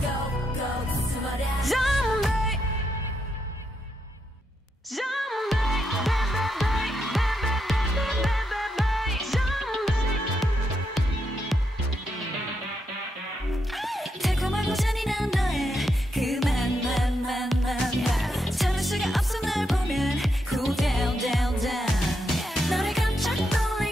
Go, go,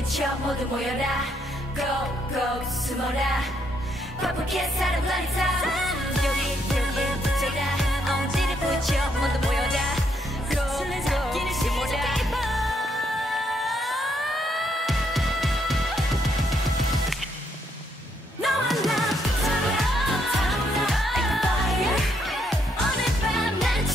외쳐 모두 모여라. 꼭꼭 숨어라. 바쁘게 사람 다니다 여기 여기.